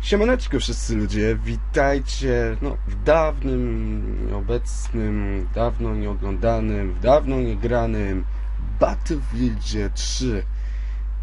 Siemaneczko wszyscy ludzie, witajcie no, w dawnym, nieobecnym, dawno nieoglądanym, dawno niegranym Battlefieldzie 3.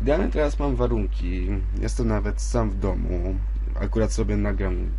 Idealnie teraz mam warunki, jestem nawet sam w domu, akurat sobie nagram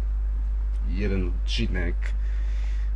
jeden odcinek.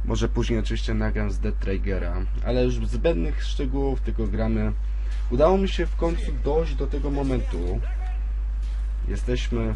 Może później oczywiście nagram z Dead Trigera, ale już zbędnych szczegółów, tylko gramy. Udało mi się w końcu dojść do tego momentu. Jesteśmy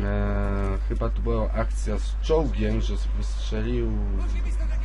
E, chyba to była akcja z czołgiem, że wystrzelił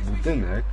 budynek.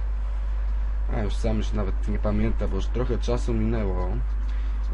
A już sam już nawet nie pamiętam, bo już trochę czasu minęło.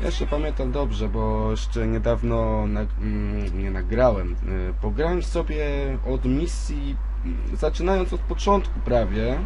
Jeszcze pamiętam dobrze, bo jeszcze niedawno mm, nie nagrałem. E, pograłem sobie od misji, mm, zaczynając od początku prawie,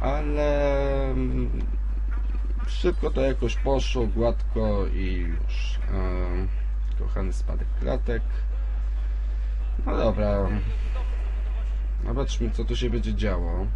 ale mm, szybko to jakoś poszło, gładko i już. E, kochany spadek klatek. No dobra. Zobaczmy, co tu się będzie działo.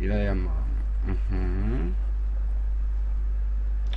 Ile ja mam? Mhm.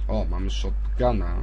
O, mamy shotguna.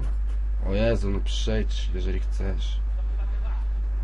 O Jezu, no przejdź, jeżeli chcesz.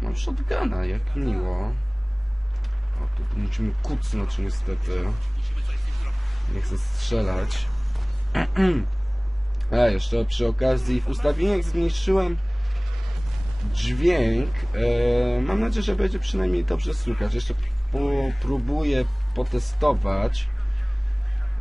Mam shotguna, jak miło. O, tu musimy kucnąć niestety. Nie chcę strzelać. A, jeszcze przy okazji w ustawieniach zmniejszyłem dźwięk. E, mam nadzieję, że będzie przynajmniej dobrze słychać. Jeszcze próbuję potestować,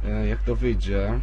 e, jak to wyjdzie.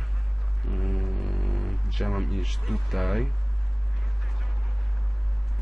Mm, gdzie mam iść? Tutaj.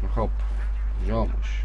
No hop, ziomuś.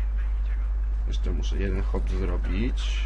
Jeszcze muszę jeden hop zrobić.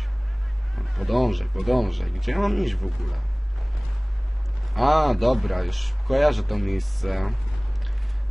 Podążaj, podążaj. Gdzie mam iść w ogóle? A, dobra, już kojarzę to miejsce.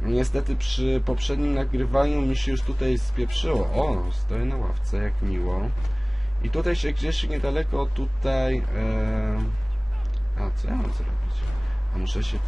No niestety przy poprzednim nagrywaniu mi się już tutaj spieprzyło. O, stoję na ławce, jak miło. I tutaj się gdzieś niedaleko tutaj... E... A, co ja mam zrobić? A muszę się...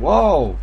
Wow!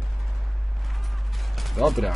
Dobra.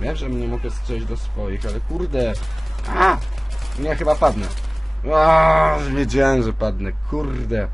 Wiem, że nie mogę strzelić do swoich, ale kurde... A! Nie, chyba padnę. A, wiedziałem, że padnę. Kurde.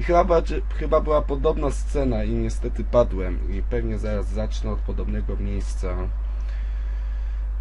I chyba, chyba była podobna scena i niestety padłem i pewnie zaraz zacznę od podobnego miejsca.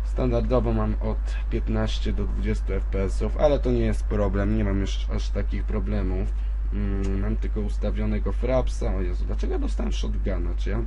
Standardowo mam od 15 do 20 fps, ale to nie jest problem, nie mam już aż takich problemów. Mm, mam tylko ustawionego frapsa. O Jezu, dlaczego ja dostałem shotguna? Czy ja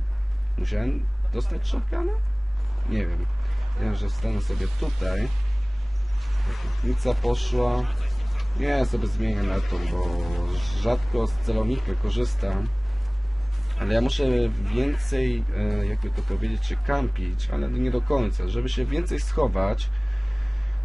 musiałem dostać shotguna? Nie wiem. Wiem, że stanę sobie tutaj. Nic poszła. Nie, sobie zmienię na to, bo rzadko z celownika korzystam. Ale ja muszę więcej, e, jakby to powiedzieć, się kampić, ale nie do końca, żeby się więcej schować.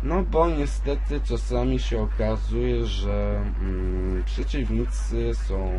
No bo niestety czasami się okazuje, że mm, przeciwnicy są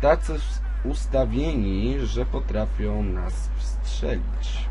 tacy ustawieni, że potrafią nas wstrzelić.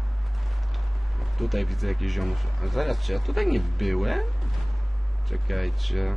Tutaj widzę jakieś ziomy. A zaraz, czy ja tutaj nie byłem? Czekajcie.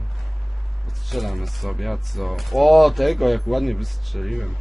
Strzelamy sobie, a co? O, tego jak ładnie wystrzeliłem.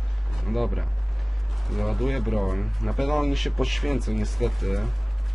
No dobra. Załaduję broń. Na pewno oni się poświęcą, niestety.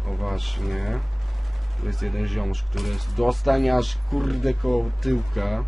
O właśnie. Tu jest jeden ziomusz, który dostanie aż kurde koło tyłka. Eee,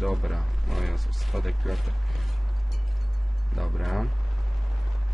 dobra. O Jezu, spadek klatek. Dobra.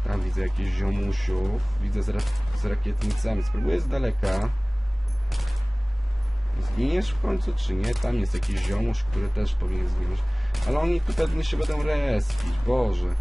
Tam widzę jakiś ziomusiów. Widzę z, ra z rakietnicami. Spróbuję z daleka. Zginiesz w końcu, czy nie? Tam jest jakiś ziomusz, który też powinien zginąć. Ale oni tu pewnie się będą respić. Boże.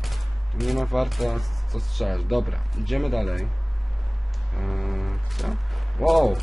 Tu nie ma warta co strzelać. Dobra, idziemy dalej. Eee, co? Wow!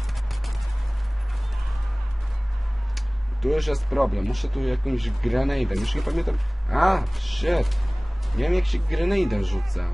Tu już jest problem. Muszę tu jakąś grenadę. Już nie pamiętam. A, shit. Nie wiem jak się grenadę rzuca.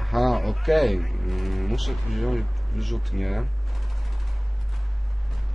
Aha, okej. Okay. Mm, muszę wziąć wyrzutnię.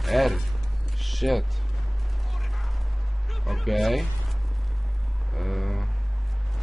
R. Shit. Okej. Okay. Yy.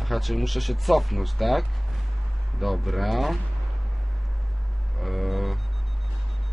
Aha, czyli muszę się cofnąć, tak? Dobra. Yy.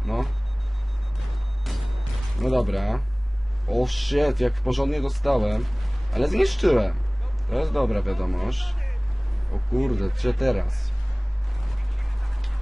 No. No dobra. O shit, jak porządnie dostałem. Ale zniszczyłem. To jest dobra wiadomość. O kurde, co teraz?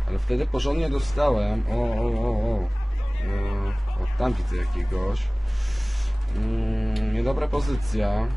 Ale wtedy porządnie dostałem. O, o, o, o. O, tam widzę jakiegoś. Yy, niedobra pozycja.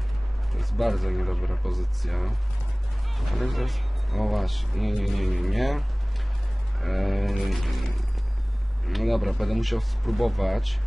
To jest bardzo niedobra pozycja. Ale zaraz... O właśnie, nie, nie, nie, nie, nie. No dobra, będę musiał spróbować.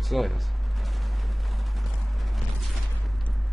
Co jest?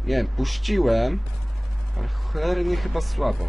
Nie puściłem, ale cholernie chyba słabo.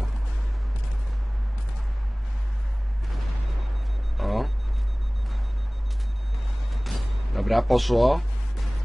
Dobra, poszło.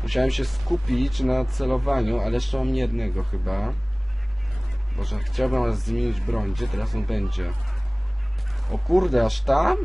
Musiałem się skupić na celowaniu, ale jeszcze mam jednego chyba. Boże, chciałbym raz zmienić broń. Gdzie teraz on będzie? O kurde, aż tam?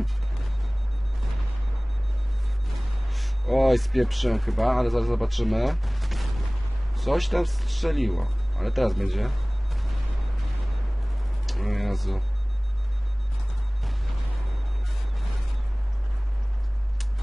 Oj, spieprzyłem chyba, ale zaraz zobaczymy. Coś tam strzeliło. Ale teraz będzie. O Jezu.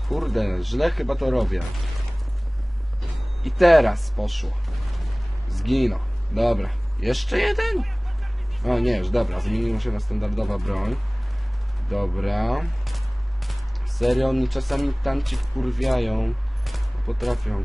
Kurde, źle chyba to robię. I teraz poszło. Zginął. Dobra. Jeszcze jeden? O nie, już dobra. Zmieniło się na standardowa broń. Dobra. Serio, oni czasami tam ci wkurwiają. Potrafią.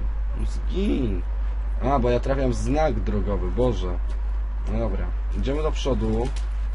Zgin. A, bo ja trafiam w znak drogowy. Boże. Dobra. Idziemy do przodu.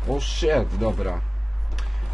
O shit, dobra.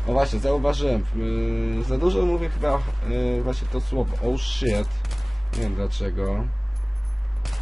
O właśnie, zauważyłem. Yy, za dużo mówię chyba yy, właśnie to słowo. Oh shit. Nie wiem dlaczego.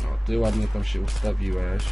No, ty ładnie tam się ustawiłeś.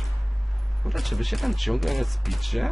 Kurde, czy wy się tam ciągle respicie?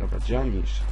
Dobra, gdzie?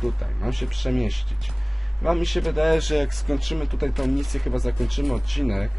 Tutaj, mam się przemieścić. Chyba mi się wydaje, że jak skończymy tutaj tą misję, chyba zakończymy odcinek.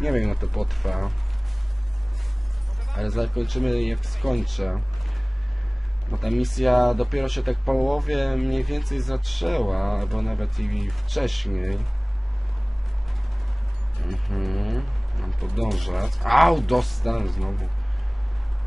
Nie wiem, jak to potrwa. Ale zakończymy jak skończę. Bo ta misja dopiero się tak połowie mniej więcej zaczęła, albo nawet i wcześniej. Mhm. Mam podążać. Au, dostałem znowu.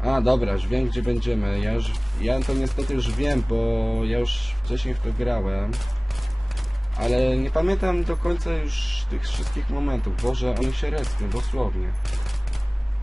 A, dobra, już wiem gdzie będziemy. Ja już, ja to niestety już wiem, bo ja już wcześniej w to grałem. Ale nie pamiętam do końca już tych wszystkich momentów. Boże, oni się respią, dosłownie.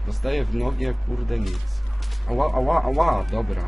Dostaję w nogi kurde nic. Ała, ała, ała, dobra.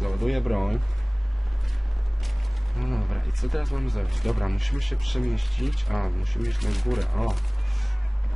Załaduję broń. No dobra, i co teraz mamy zrobić? Dobra, musimy się przemieścić. A, musimy iść na górę, o.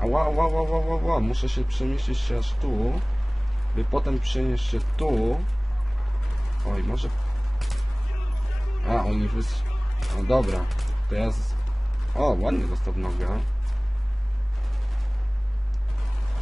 Ała, ała, ała, ała, ała. Muszę się przemieścić się aż tu. By potem przenieść się tu. Oj, może... A, oni wys... No dobra. To ja z... O, ładnie dostał w nogę.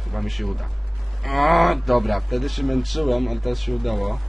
Chyba mi się uda. A, dobra, wtedy się męczyłem, ale teraz się udało.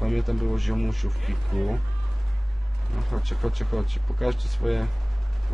Pamiętam było ziomusiu w piku. No chodźcie, chodźcie, chodźcie. Pokażcie swoje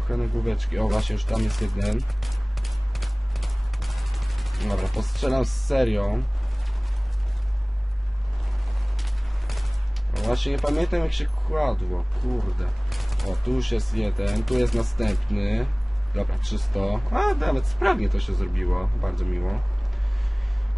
kochane główeczki. O, właśnie, już tam jest jeden. Dobra, postrzelam z serią. Właśnie nie pamiętam jak się kładło. Kurde. O, tu już jest jeden, tu jest następny. Dobra, 300. A, nawet sprawnie to się zrobiło. Bardzo miło.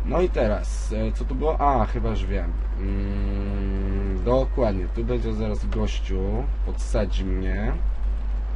No i teraz, e, co tu było? A, chyba już wiem. Mm, dokładnie, tu będzie zaraz gościu, podsadzi mnie.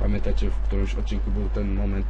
Pamiętacie, w którymś odcinku był ten moment,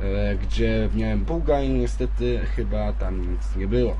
e, gdzie miałem buga i niestety chyba tam nic nie było.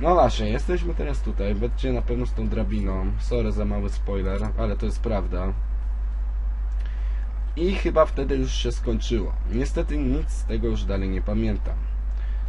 No właśnie, jesteśmy teraz tutaj, będzie na pewno z tą drabiną. Sorry za mały spoiler, ale to jest prawda. I chyba wtedy już się skończyło. Niestety nic z tego już dalej nie pamiętam.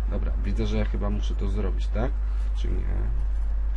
Dobra, widzę, że ja chyba muszę to zrobić, tak? Czy nie?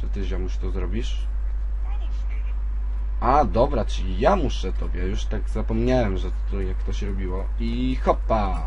Czy ty, ziomuś, to zrobisz? A, dobra, czyli ja muszę tobie. Już tak zapomniałem, że to jak to się robiło. I hopa!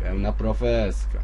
Pełna profeska.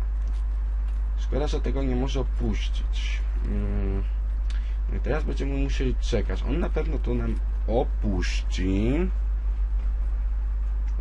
Szkoda, że tego nie może opuścić. Mm. No i teraz będziemy musieli czekać. On na pewno to nam opuści.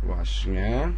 Właśnie.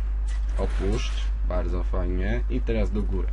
Opuść. Bardzo fajnie. I teraz do góry.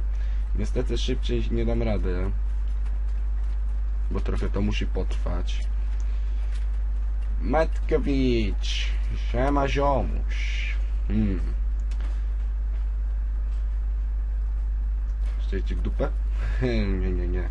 Niestety szybciej nie dam rady. Bo trochę to musi potrwać. Matkowicz. Siema ziomuś. Hmm. Szczęście w dupę? nie, nie, nie.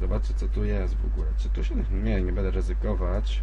Zobaczę co tu jest w ogóle. Czy tu się... Nie, nie będę ryzykować.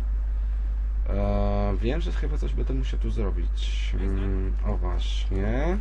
Eee, wiem, że chyba coś będę musiał tu zrobić. Mm, o właśnie.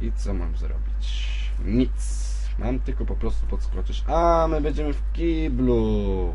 I co mam zrobić? Nic. Mam tylko po prostu podskoczyć. A, my będziemy w kiblu.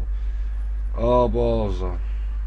O Boże.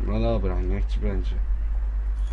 No dobra, niech ci będzie.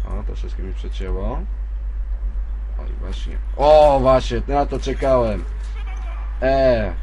O, troszeczkę mi przecięło. Oj, właśnie. O, właśnie, na to czekałem. E.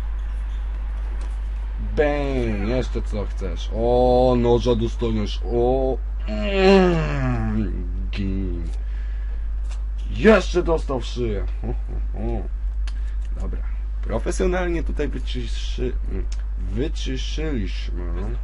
Bang, jeszcze co chcesz. O, noża dostaniesz. O. Mm, Gin. Jeszcze dostał w szyję. Dobra. Profesjonalnie tutaj wyciszy... wyciszyliśmy.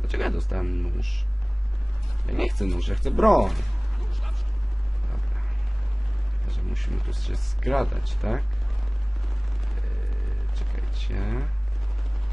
Dlaczego ja dostałem nóż? Ja nie chcę nóż, ja chcę broń. Dobra. Że musimy tu się skradać, tak? Eee, czekajcie.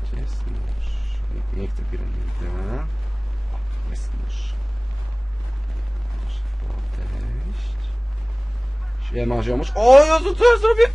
Gdzie jest nóż? Nie, nie chcę. O, jest nóż. Muszę podejść. Siema, ziomuś. O Jezu, co ja zrobię?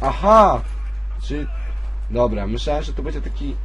Aha! Czy... Dobra, myślałem, że to będzie taki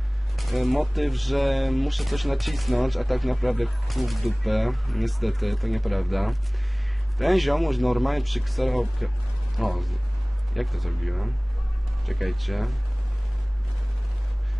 e, motyw, że muszę coś nacisnąć, a tak naprawdę chuj w dupę. Niestety, to nieprawda. Ten ziomuś normalnie przykserował... O, jak to zrobiłem? Czekajcie.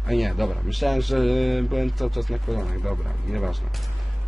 A nie, dobra, myślałem, że byłem cały czas na kolanach, dobra, nieważne.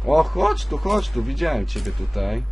O, chodź tu, chodź tu, widziałem ciebie tutaj.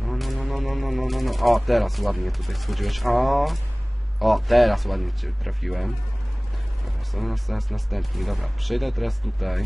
No, no, no, no, no, no, no, no, no. O, teraz ładnie tutaj schodziłeś. O, o, teraz ładnie cię trafiłem. Dobra, są nas, nas następni. Dobra, przyjdę teraz tutaj.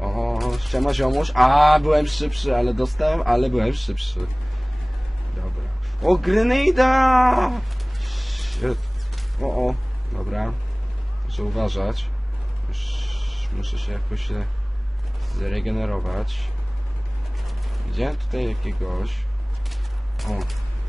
O, ściema ziomuś. A, byłem szybszy, ale dostałem, ale byłem szybszy. Dobra. O, grenada! Shit. O, o, dobra. Muszę uważać. Już muszę się jakoś e, zregenerować. Widziałem tutaj jakiegoś. O,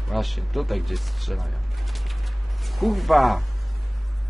właśnie, tutaj gdzieś strzelają. Kurwa!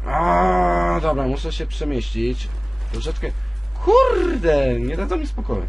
A, dobra, muszę się przemieścić. Troszeczkę. Kurde! Nie dadzą mi spokoju.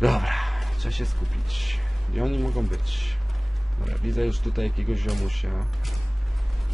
Dobra, trzeba się skupić. Gdzie oni mogą być? Dobra, widzę już tutaj jakiegoś ziomusia.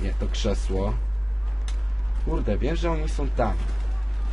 Nie, to krzesło. Kurde, wiem, że oni są tam.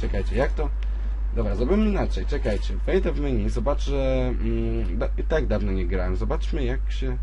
Czekajcie, jak to... Dobra, zrobimy inaczej, czekajcie. Wejdę w menu, zobaczę... Mm, da, i tak dawno nie grałem. Zobaczmy jak się...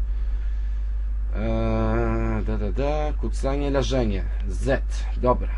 Eee, da, da, da, kucanie, leżenie. Z. Dobra.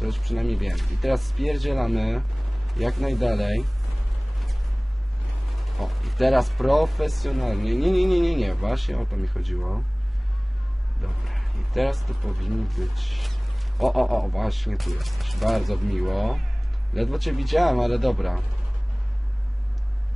To już przynajmniej wiem. I teraz spierdzielamy jak najdalej. O, i teraz profesjonalnie. Nie, nie, nie, nie, nie. Właśnie o to mi chodziło. Dobra. I teraz to powinni być... O, o, o, właśnie tu jesteś. Bardzo miło. Ledwo cię widziałem, ale dobra.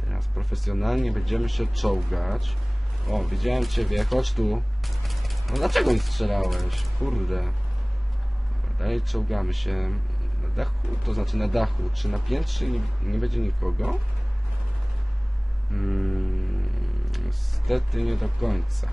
Teraz profesjonalnie będziemy się czołgać. O, widziałem ciebie, chodź tu. No dlaczego nie strzelałeś? Kurde. Dalej czołgamy się. Na dachu, to znaczy na dachu. Czy na piętrze nie, nie będzie nikogo? Hmm, niestety nie do końca.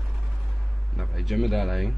Dobra, idziemy dalej.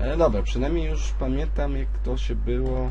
Ale dobra, przynajmniej już pamiętam jak to się było.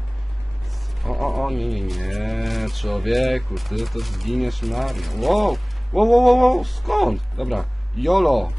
O, o, o, nie, nie, człowieku, ty to zginiesz marnie. Wow, wow, wow, wow, wow, skąd? Dobra, jolo.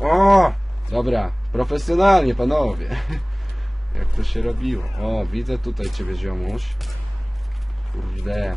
O, dobra, profesjonalnie, panowie. Jak to się robiło? O, widzę tutaj ciebie, ziomuś. Kurde.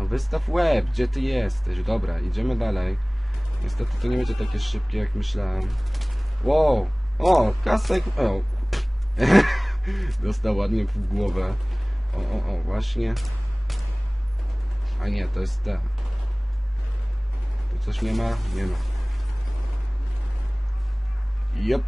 No wystaw łeb, gdzie ty jesteś? Dobra, idziemy dalej. Niestety to nie będzie takie szybkie, jak myślałem. Wow, o, kasek, o. Dostał ładnie w głowę. O, o, o, właśnie. A nie, to jest ten. Tu coś nie ma? Nie ma. Jop.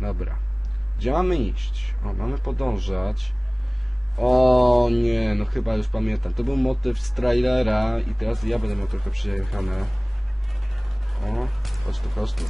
Dobra. Gdzie mamy iść? O, mamy podążać. O nie, no chyba już pamiętam. To był motyw z trailera i teraz ja będę miał trochę przejechane. O, chodź tu, chodź tu.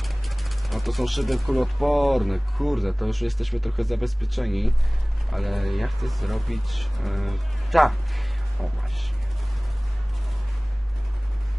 No to są szyby kuloodporne. Kurde, to już jesteśmy trochę zabezpieczeni. Ale ja chcę zrobić... E, tak. O właśnie.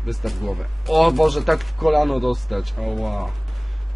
Wystaw głowę. O Boże, tak w kolano dostać. O wow.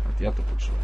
A ja to poczułem.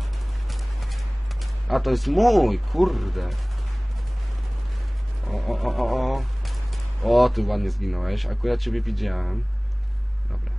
A to jest mój, kurde. O, o, o, o, o. O, ty ładnie zginąłeś. Akurat ciebie widziałem. Dobra.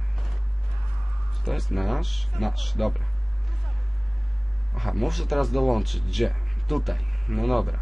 Czy to jest nasz? Nasz, dobra. Aha, muszę teraz dołączyć. Gdzie? Tutaj. No dobra.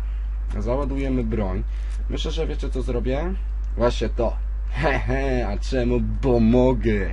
Załadujemy broń. Myślę, że wiecie co zrobię? Właśnie to. Hehe, a czemu? Bo mogę.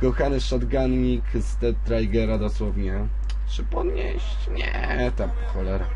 Kochany shotgunnik z Ted Trigera dosłownie. Czy podnieść? Nie, tam cholera.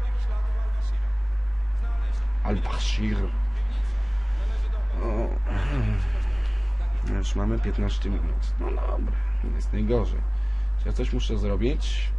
Al-Bashir. Już mamy 15 minut. No dobra, jest najgorzej. Czy ja coś muszę zrobić?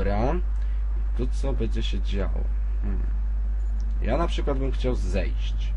Dobra. Tu co będzie się działo? Hmm. Ja na przykład bym chciał zejść.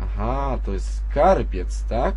Aha, to jest skarbiec, tak?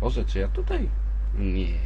Boże, czy ja tutaj? Nie.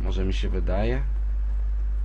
Może mi się wydaje?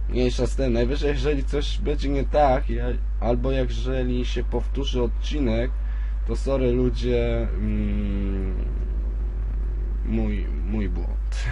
Mniejsza z tym, najwyżej jeżeli coś będzie nie tak, ja, albo jeżeli się powtórzy odcinek, to sorry ludzie, mm, mój, mój błąd.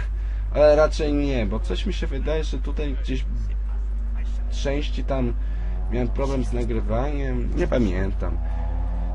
Ale raczej nie, bo coś mi się wydaje, że tutaj gdzieś części tam miałem problem z nagrywaniem, nie pamiętam.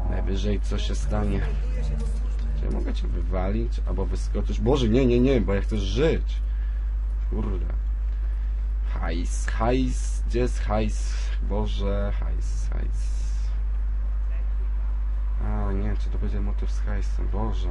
Najwyżej co się stanie. Czy ja mogę cię wywalić, albo wyskoczysz? Boże, nie, nie, nie, bo ja chcę żyć. Kurde. Hajs, hajs, gdzie jest hajs? Boże, hajs, hajs. A, nie, czy to będzie motyw z hajsem? Boże.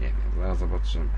Nie wiem, zaraz zobaczymy.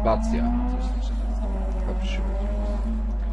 Spacja. Chodź.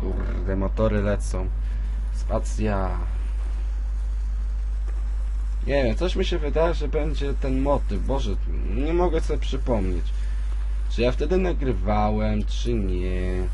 Kurde, motory lecą. Spacja. Nie wiem, coś mi się wydaje, że będzie ten motyw. Boże, nie mogę sobie przypomnieć. Czy ja wtedy nagrywałem, czy nie.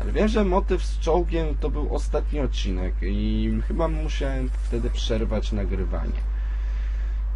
Ale wiem, że motyw z czołgiem to był ostatni odcinek i chyba musiałem wtedy przerwać nagrywanie.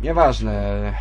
Nieważne.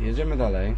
Jedziemy dalej.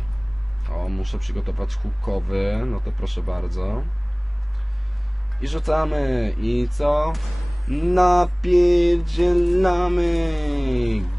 O, muszę przygotować hukowy. No to proszę bardzo. I rzucamy. I co? Napierdzielamy!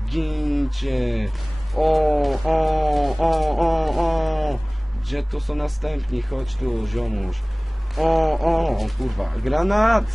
Gincie! O, o, o, o, o! Gdzie tu są następni? Chodź tu, ziomuś. O, o, kurwa. Granat!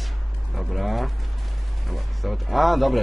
Dobra. A, dobra,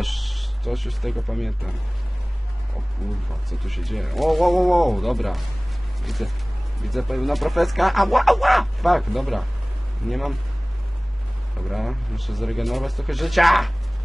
coś już z tego pamiętam. O kurwa, co tu się dzieje? O, o, o, o, dobra. Widzę, widzę pełna profeska. Ała, ała! Fuck, dobra. Nie mam... Dobra, muszę zregenerować trochę życia!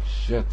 Shit.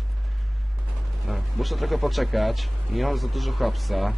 Dobra, muszę trochę poczekać. Nie mam za dużo hapsa.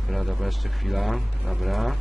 Dobra, dobra, jeszcze chwila. Dobra.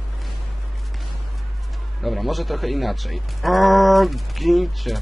Dobra, może trochę inaczej. O, gincie.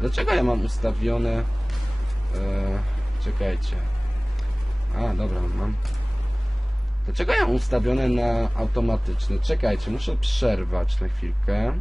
Dlaczego ja mam ustawione... E, czekajcie. A, dobra, mam... Dlaczego ja mam ustawione na automatyczne? Czekajcie, muszę przerwać na chwilkę.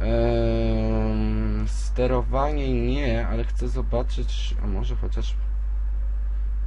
Ehm, sterowanie nie, ale chcę zobaczyć, a może chociaż...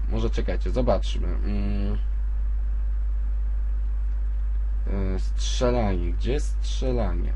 Może czekajcie, zobaczmy. Mm. E, strzelanie. Gdzie jest strzelanie?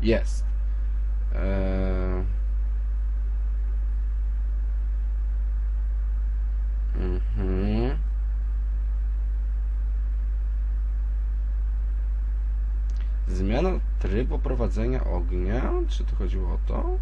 Jest. Eee... Mhm. Zmiana trybu prowadzenia ognia? Czy tu chodziło o to?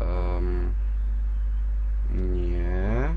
Em, nie.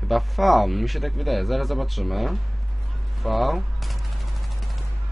Chyba V, mi się tak wydaje. Zaraz zobaczymy. V.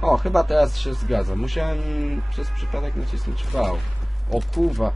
O, chyba teraz się zgadza. Musiałem przez przypadek nacisnąć V. O kurwa.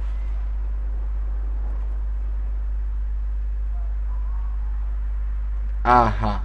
Aha.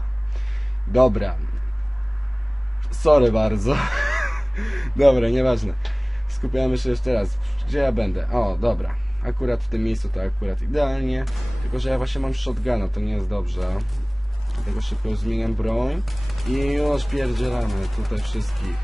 Dobra. Sorry bardzo. dobra, nieważne. Skupiamy się jeszcze raz. Gdzie ja będę? O, dobra. Akurat w tym miejscu to akurat idealnie. Tylko, że ja właśnie mam shotguna, to nie jest dobrze. Dlatego szybko zmieniam broń. I już pierdzielamy tutaj wszystkich.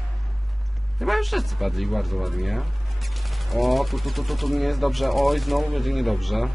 Chyba już wszyscy padli bardzo ładnie. O, tu, tu, tu, tu, tu nie jest dobrze. Oj, znowu będzie niedobrze.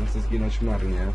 Nie chcę zginąć marnie.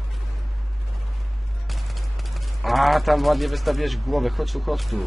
A, tam ładnie wystawiłeś głowę. Chodź tu, chodź tu.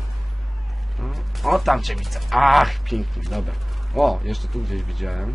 O, tam cię widzę. Ach, pięknie, dobra. O, jeszcze tu gdzieś widziałem.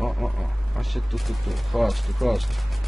O, o, o. Właśnie tu, tu, tu. Chodź tu, chodź tu.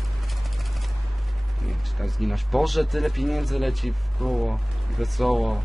Nie czy tam zginąć. Boże, tyle pieniędzy leci w koło. Wesoło.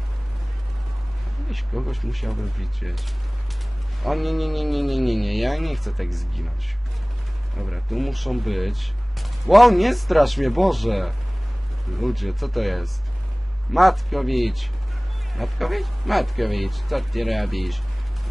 Gdzieś kogoś musiałbym widzieć. O nie, nie, nie, nie, nie, nie, nie. Ja nie chcę tak zginąć. Dobra, tu muszą być. Wow, nie strasz mnie, Boże! Ludzie, co to jest? Matkowicz! Matkowicz? Matkowicz, co ty robisz?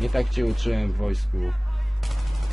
Nie tak cię uczyłem w wojsku.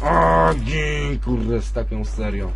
O, gin, kurde, z taką serią.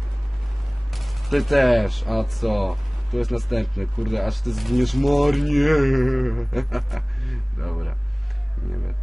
Ty też, a co? Tu jest następny, kurde, aż ty zginiesz mornie. Dobra. Nie będę,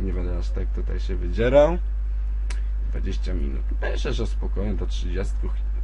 nie będę aż tak tutaj się wydzierał. 20 minut. Myślę, że spokojnie do 30,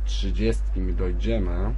30 mi dojdziemy.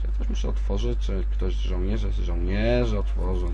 Czy ja coś muszę otworzyć, czy ktoś żołnierze, żołnierze otworzą.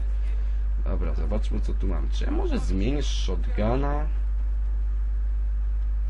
Dobra, zobaczmy co tu mam. Czy ja może zmienię shotguna?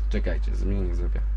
Czekajcie, zmienię sobie.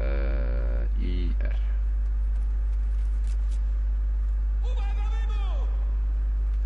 Eee, I R.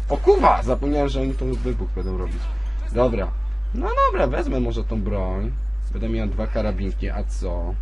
O kuwa! Zapomniałem, że oni to wybuch będą robić. Dobra. No dobra, wezmę może tą broń. Będę miał dwa karabinki, a co?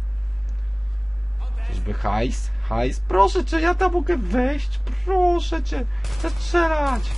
Czyżby hajs? Hajs? Proszę cię, ja tam mogę wejść! Proszę cię! Strzelać!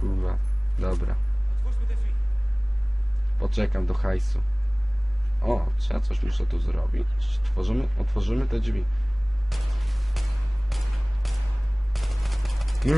Kurwa. Dobra. Poczekam do hajsu. O, ja coś muszę tu zrobić? Otworzymy, otworzymy te drzwi.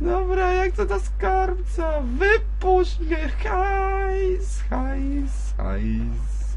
Dobra, jak to do skarbca? Wypuść mnie! Hajs, hajs, hajs.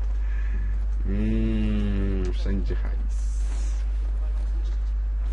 Mm, wszędzie hajs.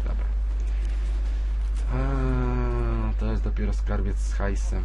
Dobra. A, to jest dopiero skarbiec z hajsem.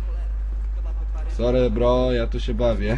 Sorry bro, ja tu się bawię.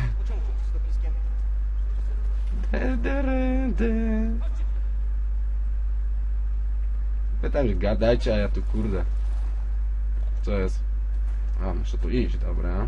Pytam, że gadajcie, a ja tu kurde. Co jest? A, muszę tu iść, dobra.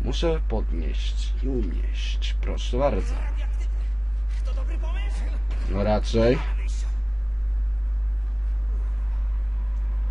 Muszę podnieść i umieść. Proszę bardzo. No raczej.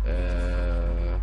Eee,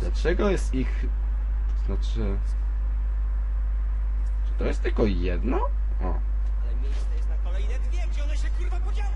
dlaczego jest ich... Znaczy... Czy to jest tylko jedno? O, Ale miejsce jest na kolejne dwie, gdzie one się kurwa podziały?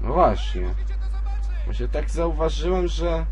no właśnie. Możecie to zobaczyć! Właśnie tak zauważyłem, że...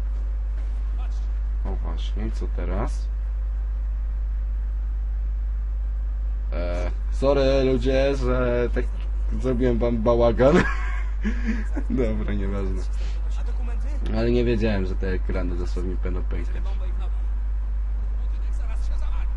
O właśnie, co teraz? E, sorry ludzie, że tak zrobiłem wam bałagan. Dobra, nieważne. A dokumenty? Ale nie wiedziałem, że te ekrany dosłownie będą pękać. I prawo. Budynek zaraz się zawali.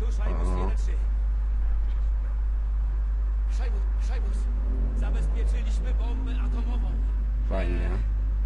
Tu Szajbus O. 1-3. Szajbus, Szajbus. Zabezpieczyliśmy bombę atomową. Fajnie.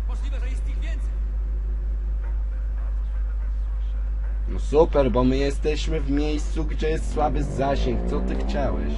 Możliwe, że jest ich więcej. No super, bo my jesteśmy w miejscu, gdzie jest słaby zasięg. Co ty chciałeś?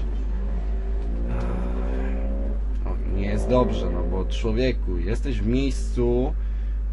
Nie jest dobrze, no bo człowieku, jesteś w miejscu,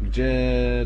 gdzie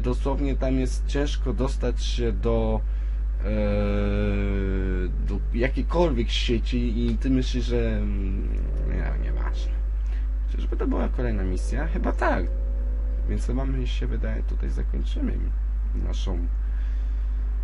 dosłownie tam jest ciężko dostać się do, do jakiejkolwiek sieci i ty myślisz, że mm, nie, nieważne. Czyżby to była kolejna misja? Chyba tak. Więc chyba my się wydaje tutaj zakończymy naszą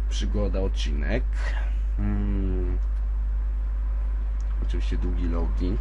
przygoda, odcinek. Mm. Oczywiście długi loading.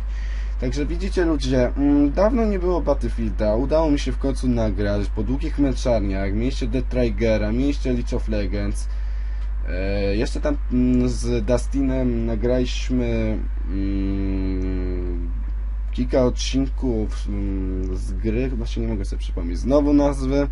Także widzicie ludzie, mm, dawno nie było Battlefielda, udało mi się w końcu nagrać po długich męczarniach, mieliście Death Trigera, mieliście League of Legends. E, jeszcze tam mm, z Dustinem nagraliśmy mm, kilka odcinków mm, z gry, właśnie nie mogę sobie przypomnieć znowu nazwy.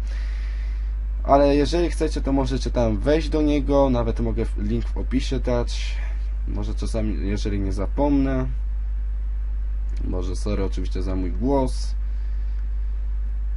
Ale jeżeli chcecie, to możecie tam wejść do niego, nawet mogę link w opisie dać. Może czasami, jeżeli nie zapomnę. Może sorry oczywiście za mój głos.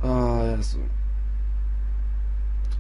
O Jezu.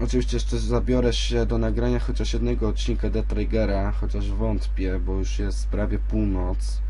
Oczywiście jeszcze zabiorę się do nagrania chociaż jednego odcinka Death Trigera, chociaż wątpię, bo już jest prawie północ.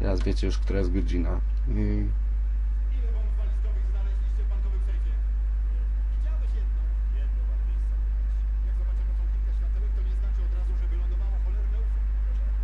Teraz wiecie już, która jest godzina. I... Ile bomb walizkowych znaleźliście w bankowym sejfie? Widziałeś jedną. Jedną mam miejsce. Jak zobaczymy tą kilka światełek, to nie znaczy od razu, że wylądowało cholerne UFO.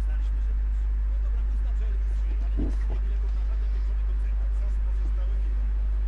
Znaliśmy się już. No dobra, uznam, że Elbrus żyje, ale nie ma biletów na żadne pieprzone koncerty. Co z pozostałymi bombami?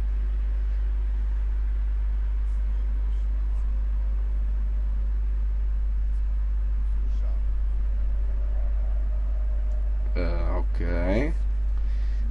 E, Okej.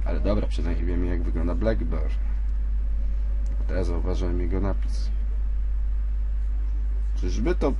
Ale dobra, przynajmniej wiemy jak wygląda Blackbird. Teraz zauważyłem jego napis. Czyżby to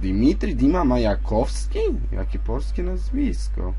Dimitri Dima Majakowski? Jakie polskie nazwisko.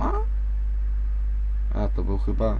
O, sorry. chyba,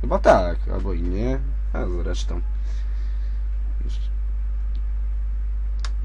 chyba tak, albo i nie, a zresztą. Już,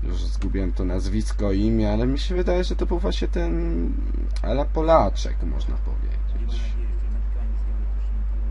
już zgubiłem to nazwisko imię, ale mi się wydaje, że to był właśnie ten ala Polaczek, można powiedzieć.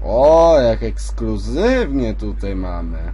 O, jak ekskluzywnie tutaj mamy.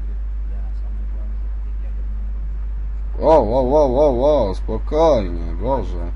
O, o, o, o, o, spokojnie, Boże.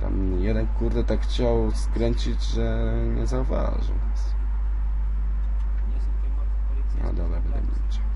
Tam jeden kurde tak chciał skręcić, że nie zauważył nas. No dobra, będę milczał.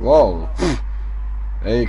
Wow! Ej,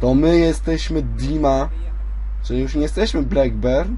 To my jesteśmy Dima. Czy już nie jesteśmy Blackburn?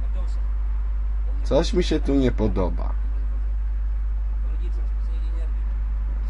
Coś mi się tu nie podoba.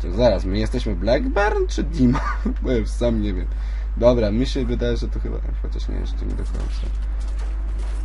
To zaraz, my jesteśmy Blackburn czy Dima? Bo ja sam nie wiem. Dobra, mi się wydaje, że to chyba... Chociaż nie, jeszcze nie do końca.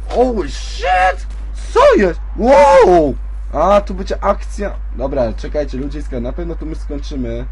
Oh shit! Co jest? Wow! A, tu będzie akcja. Dobra, czekajcie, ludziska, na pewno tu my skończymy.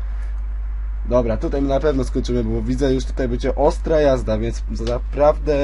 Dobra, tutaj na pewno skończymy, bo widzę już tutaj będzie ostra jazda, więc naprawdę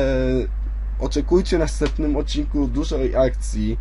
oczekujcie na następnym odcinku dużej akcji.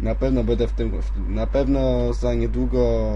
Na pewno będę w tym, na pewno za niedługo,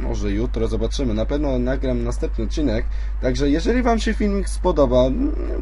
może jutro zobaczymy, na pewno nagram następny odcinek. Także jeżeli Wam się filmik spodoba,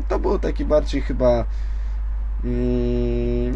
to był taki bardziej chyba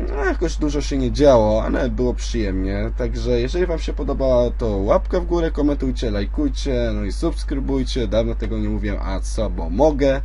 no jakoś dużo się nie działo, ale było przyjemnie. Także jeżeli Wam się podoba, to łapka w górę, komentujcie, lajkujcie, no i subskrybujcie. Dawno tego nie mówiłem, a co, bo mogę.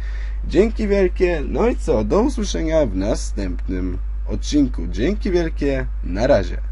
Dzięki wielkie. No i co, do usłyszenia w następnym odcinku. Dzięki wielkie. Na razie.